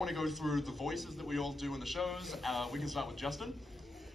want to go through the voices that we all do in the shows. Uh, we can start with Justin.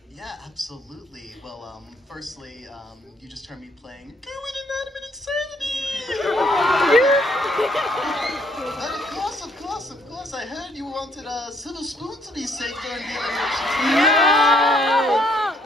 Yeah, absolutely. Well, um, firstly, um, you just heard me playing Gooey Inanimate Insanity! and of course, of course, of course, I heard you wanted uh, Silver Spoon to be safe during the election. Yeah!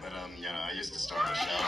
But, um, you know, I used to start the show.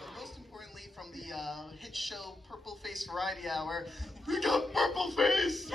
But most importantly, from the uh, hit show Purple Face Variety Hour, we got Purple Face!